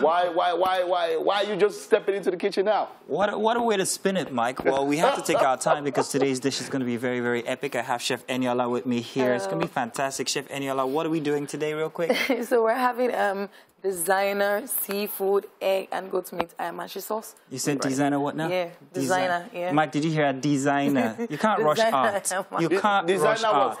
Why, why, why, why, why are you just stepping into the kitchen now? What a, what a way to spin it, Mike. Well, we have to take our time because today's dish is going to be very, very epic. I have Chef Eniola with me here. It's going to be fantastic. Chef Eniola, what are we doing today, real quick? so we're having um, designer seafood, egg, and goat meat amashi sauce. You said designer what now? Yeah, designer, yeah. Mike, did you hear a Designer. You can't rush Designer, art. You can't Designer rush what? art.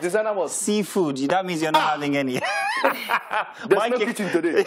Designer what? Seafood. That means you're not Ah. having any. There's Mike- no kitchen today.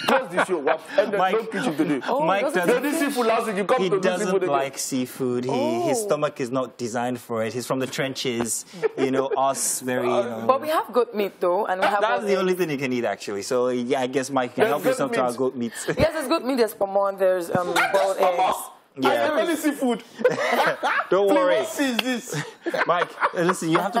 Close the show. What? And there's no Mike- kitchen today. Oh, Mike doesn't doesn't- There's this seafood last week. You come He to do seafood doesn't again. like seafood. He, His Oh. stomach is not designed for it. He's from the trenches. You know, us very. You know, But we have goat meat though, and we have. that's the only thing you can eat actually. So yeah, I guess Mike can There's help goat yourself to our goat meat. Yes, there's goat meat. There's pomon. There's um, boiled eggs. I Yeah. have any seafood. Don't Please, worry. what is this? Mike, listen, you have to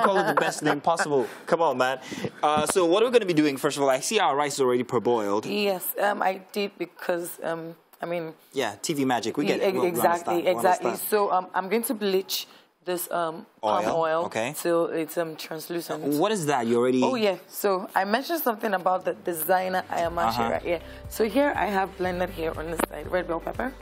call it the best name possible. Come on, man. Uh, so what are we going to be doing? First of all, I see our rice is already parboiled. Yes, um, I did because um, I mean, Yeah, TV magic. We get it. e- We- we exactly. We exactly. So um, I'm going to bleach this um, palm Oil, oil okay. till it's um, translucent. What is that? You already. Oh yeah. So I mentioned something about the designer ayamashi Uh-huh. right here. So here I have blended here on this side red bell pepper.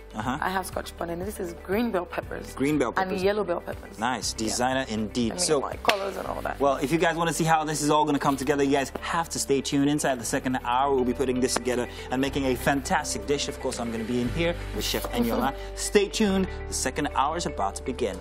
Uh-huh. I have scotch bonnet. This is green bell peppers. Green bell peppers. And yellow bell peppers. Nice. Designer indeed. I mean, so. my colors and all that. Well, if you guys want to see how this is all going to come together, you guys have to stay tuned. Inside the second hour, we'll be putting this together and making a fantastic dish. Of course, I'm going to be in here with Chef Eniola. stay tuned. The second hour is about to begin.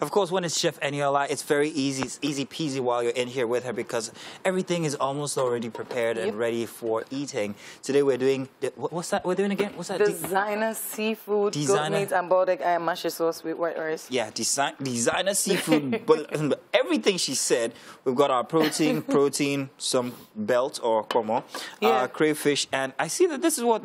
Of course, when it's Chef Eniola, it's very easy. It's easy peasy while you're in here with her because everything is almost already prepared and ready for eating. Today we're doing what's that? We're doing again? What's that? De- designer seafood, Designer- goat meat, and boiled egg ayamashi sauce with white rice. Yeah, design, designer seafood, but everything she said, we've got our protein, protein, some belt or como, Yeah. uh, crayfish, and I see that this is what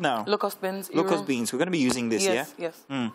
now? Locust beans. Locust beans. We're going to be using this, Yes, yeah? yes.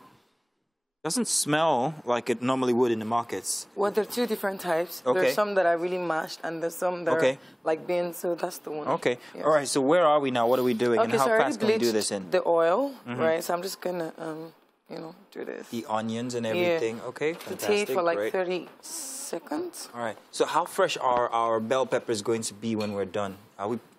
Doesn't smell like it normally would in the markets. Well, there are two different types. Okay. There's some that are really mashed, and there's some that Okay. are like beans. So that's the one. Okay. Yes. All right, so where are we now? What are we doing? and Okay, how so fast can we do this in? The oil, right? So I'm just gonna, um, you know, do this. The onions and everything. Yeah. Okay, fantastic. for like great. 30 seconds. All right. So how fresh are our bell peppers going to be when we're done? Are we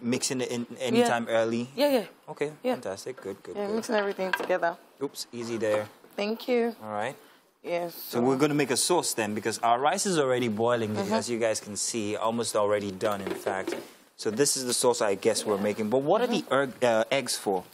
mixing it in anytime early? Yeah, yeah. Okay, Yeah. fantastic. Good, good, Yeah, good. mixing everything together. Oops, easy there. Thank you. All right. Yes. So we're going to make a sauce then because our rice is already boiling, Mm-hmm. as you guys can see, almost already done, in fact. So this is the sauce I guess we're making. But what are the Mm-hmm. erg- uh, eggs for?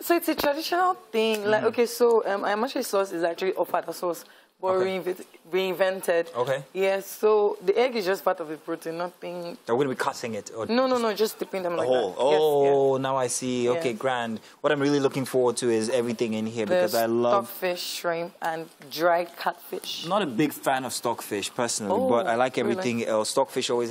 So it's a traditional thing. Mm-hmm. Like, okay, so um, Amashi sauce is actually ofada sauce, Okay. reinvent, reinvented. Okay. Yes. so the egg is just part of the protein, nothing. Are we going to be cutting it? Or No, no, no, just dipping them like whole? that. Yes, Oh, yes. now I see. Okay, Yes. grand. What I'm really looking forward to is everything in here because I love. stockfish, shrimp, and dried catfish. Not a big fan of stockfish personally, Oh, but I like really? everything else. Stockfish always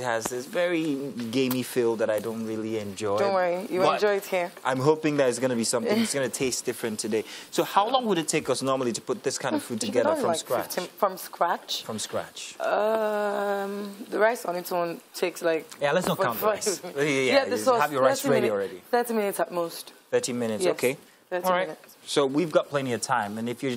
has this very gamey feel that I don't really enjoy. Don't worry, you But enjoy it here. I'm hoping that it's going to be something. It's going to taste different today. So, how long would it take us normally to put this kind of food together from like scratch? 15 from scratch. From scratch. Um, the rice on its own takes like. Yeah, let's not count the rice. Yeah, yeah, the sauce. have your rice ready minutes- already. 30 minutes at most. 30 minutes, Yes, okay. 30 All right. minutes. So we've got plenty of time, and if you're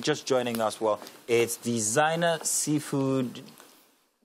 just joining us, well, it's designer seafood.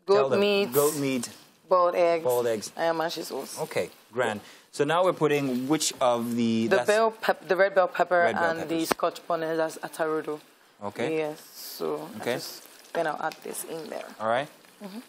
tell Goat them. meat, Goat meat. boiled eggs, Boiled eggs. and mashi sauce. Okay, grand. So now we're putting which of the The bell pep, the red bell pepper Red bell and the scotch bonnet as atarudo. Okay. Yes. So Okay. just, then I'll add this in there. All right. Mm-hmm.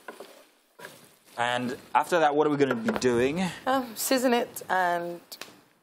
And after that, what are we going to be doing? Um, season it and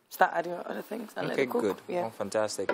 start adding other things and let Okay, it cook. good. Yeah. Oh, fantastic.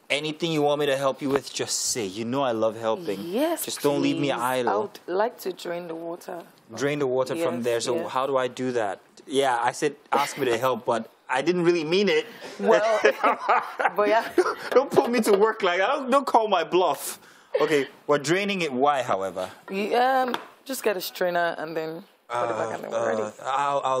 Anything you want me to help you with, just say. You know I love helping. Yes. Just don't leave me please. I would like to drain the water. Drain the water from there. So yes. how do I do that? Yeah, I said ask me to help, but I didn't really mean it. Well, but yeah. don't put me to work like that. Don't, don't call my bluff. Okay, we're draining it. Why, however? You, um, just get a strainer and then put it back and then we're ready. Uh, I'll, I'll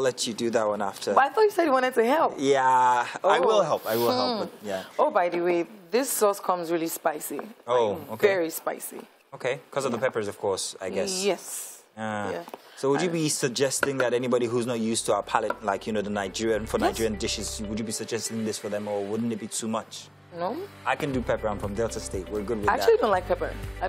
let you do that one after. But I thought you said you wanted to help. Yeah, I will Oh. help. I will help. But yeah. Oh, by the way, this sauce comes really spicy. Oh, Like, okay. Very spicy. Okay, because of the peppers, of course, I guess. Yes. Ah. Yeah. So would you be suggesting that anybody who's not used to our palate, like you know the Nigerian for Yes. Nigerian dishes, would you be suggesting this for them, or wouldn't it be too much? No? I can do pepper. I'm from Delta State. We're good with that. I actually don't like pepper. I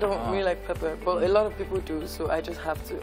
don't Ah. really like pepper, but a lot of people do, so I just have to,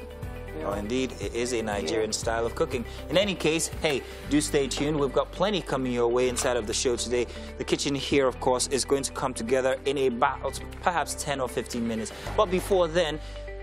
Oh, indeed, it is a Nigerian style of cooking. In any case, hey, do stay tuned. We've got plenty coming your way inside of the show today. The kitchen here, of course, is going to come together in about perhaps 10 or 15 minutes. But before then,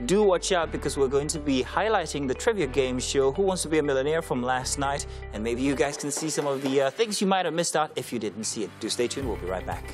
do watch out because we're going to be highlighting the trivia game show Who Wants to Be a Millionaire from last night. And maybe you guys can see some of the uh, things you might have missed out if you didn't see it. Do stay tuned. We'll be right back.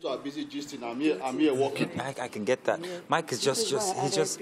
So I'm busy gisting. I'm here. I'm here walking. I, I can get that. Mike is just, just, he's just,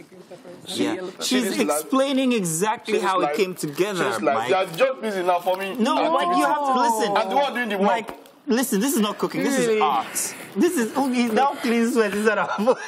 yeah. She's explaining exactly see this how it came together, Just like, Mike. you are just busy now for me. No, Mike, you have to listen. I'm the one doing the work. Mike, listen, this is not cooking. This is art. This is oh, he's now clean sweat instead of.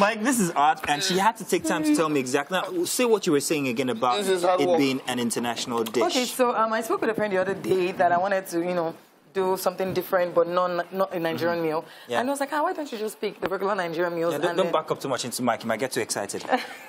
Mike, this is art, and she had to take time to tell me exactly. Now, say what you were saying again about This is hard it work. being an international dish. Okay, so um, I spoke with a friend the other day that I wanted to, you know, do something different, but not not a Nigerian meal. Mm-hmm. Yeah. And I was like, ah, why don't you just pick the regular Nigerian meals? Yeah, don't, and don't then- back up too much into Mike. You might get too excited.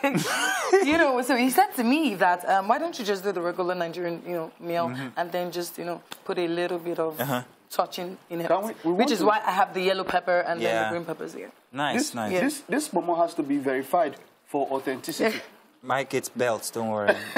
you know, so he said to me that um, why don't you just do the regular Nigerian, you know, meal Mm-hmm. and then just, you know, put a little bit of Uh-huh. touching in it, we- we which is to- why I have the yellow pepper and then the green peppers here. Nice, This, nice. this, this momo has to be verified for authenticity. Mike, it's belts. Don't worry.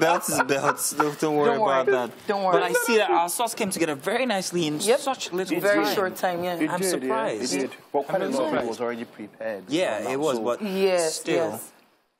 belts is belts. Don't, don't worry Don't worry. about that. Don't worry. But I see that our sauce came together very nicely in Yep. such little Very time. short time, yeah. It I'm did, surprised. Yeah, it did. But quite I'm a lot of it surprised. was already prepared. Yeah, So it was, so- but Yes, still. yes.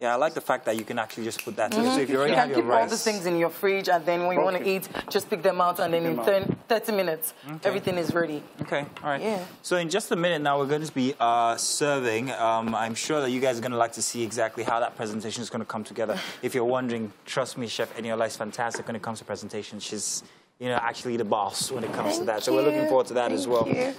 Yeah, I like the fact that you can actually just put that together. So if you already You have can your keep rice, all the things in your fridge, and then when you want to eat, just pick them out, and then in them 10, 30 minutes, everything is ready. Okay, all right. Yeah. So in just a minute now, we're going to be uh, serving. Um, I'm sure that you guys are going to like to see exactly how that presentation is going to come together. if you're wondering, trust me, Chef Eniola is fantastic when it comes to presentation. She's you know, actually the boss when it comes to that. So we're looking forward to that as well. You.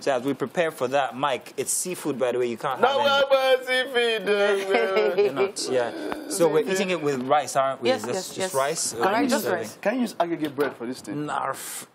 So as we prepare for that, Mike, it's seafood, by the way. You can't No, have any. no, but seafood. You're not, yeah. So we're eating it with rice, aren't we? Yes, Is this yes, just yes. rice? Can I just rice? Can you use agege bread for this thing? Narf.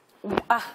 Ah.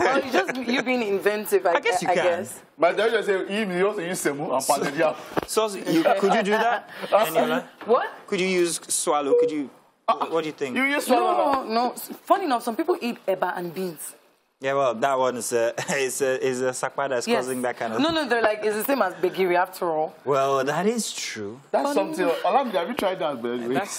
Well, you just you being inventive, I, I guess you I can. guess. But they just say, you you also use semu and pounded yam. So you, could you do that, Eniola? What? Could you use swallow? Could you? What do you think? You use swallow. No, no. no. Funny enough, some people eat eba and beans. Yeah, well, that one is a is a is a sakpa that's Yes. causing that kind of. No, no, they're like it's the same as gbegiri after all. Well, that is true. That's something. Olamide, have you tried that, by the way? That's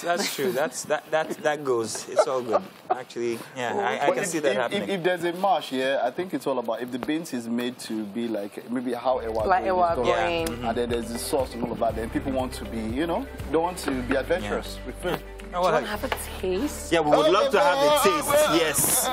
that's true. That's that that that goes. It's all good. Actually, yeah, I, I can if, see that if, happening. If, if there's a mash, yeah, I think it's all about if the beans is made to be like maybe how Ewa Like Goyin Ewa is done. Yeah. Goyin. And then there's the sauce and all of that. Then people want to be, you know, they want to be adventurous with food. Oh, Do you want to have a taste? yeah, we would love to have a taste. Yes,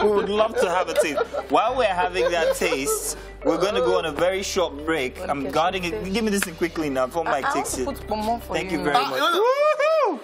we would love to have a taste. While we're having that taste, we're going to go on a very short break. Wanna I'm guarding it. Give me this thing quickly now before Mike I takes want it. to put pomo for Thank you you. very much. Ah, Woohoo!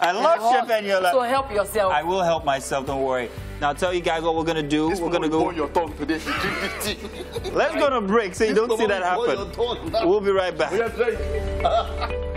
I love Chef Eniola. So help yourself. I will help myself. Don't worry. Now I'll tell you guys what we're gonna do. This we're gonna go. burn your tongue today. if you drink this tea. Let's go on a break so you This don't see that happen. your tongue now. We'll be right back.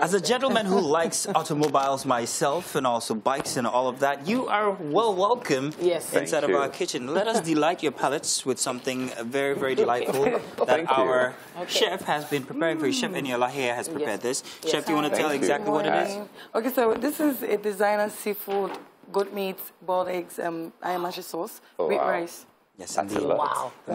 As a gentleman who likes automobiles myself and also bikes and all of that, you are well welcome Yes. inside Thank of our kitchen. Let us delight your palates with something very, very delightful that Thank you. our chef has been preparing for you. Chef Eniola here has prepared this. Yes. Chef, do you want to Thank tell you. exactly what it is? Okay, so this is a designer seafood, goat meat, boiled eggs, um, ayamashi sauce, Oh, with wow. rice. Yes, That's a indeed. lot. Wow. It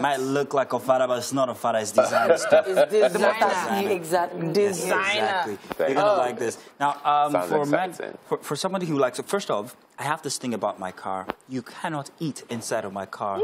might look like ofada, but it's not ofada. It's designer stuff. It's designer. Exactly. Exactly. You're gonna like this. Now, um, for, man, for for somebody who likes it, first off, I have this thing about my car. You cannot eat inside of my car.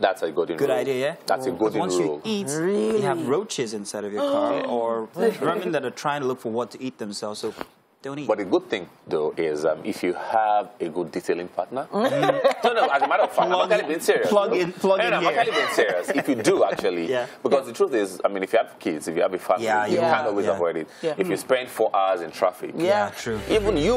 That's a golden Good rule. idea, yeah. That's a Because golden once rule. you eat, you have roaches inside of your car, or vermin that are trying to look for what to eat themselves. So don't eat. But the good thing, though, is um, if you have a good detailing partner. no, no, as a matter of fact, Plug I'm actually in- being serious. plug in- plug no, in no, I'm here. actually being serious. If you do, actually. Yeah. Because the truth is, I mean, if you have kids, if you have a family, Yeah, you you can't always yeah. avoid it. Yeah. If you spend four hours in traffic, yeah, true. even you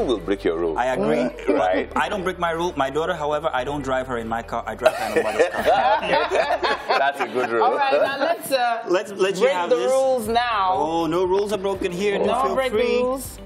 will break your rule. I agree. Right. I don't break my rule. My daughter, however, I don't drive her in my car. I drive her in my mother's car. That's a good rule. All right, now let's uh, Let's let you break have the this. rules now. Oh, no rules are broken here. no feel break free. the rules.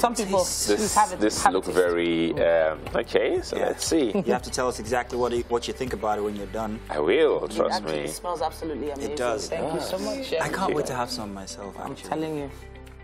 Some people Taste. just This, have it. this have looks it. very um, okay. So Yeah. let's see. You have to tell us exactly what you, what you think about it when you're done. I will. Trust Actually, me. It smells absolutely amazing. It does. Thank you so much. I can't wait to have some myself. I'm Actually, telling you.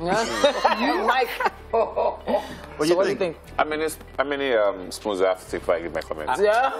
you, Mike. What do so you what do you think? think? How many, how many um, spoons do I have to take before I give my comments? Yeah.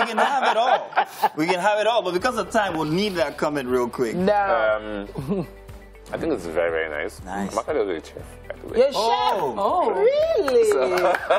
We can have it all. We can have it all, but because of time, we'll need that comment real quick. no. Um, I think it's very, very nice. Nice. I'm actually a good chef, by the way. You're chef. Oh. Oh, really?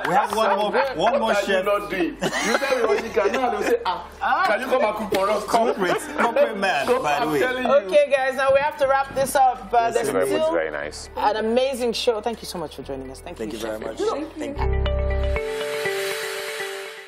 We have one more, one more What can you chef. not do it? You tell me what you can. Now they'll say, ah, can you come and cook for us? Corporate, corporate man, by the I'm way. telling you. Okay, guys, now we have to wrap this up. But Thank there's you very still Very nice. an amazing show. Thank you so much for joining us. Thank, Thank you very Chef. much. Thank you.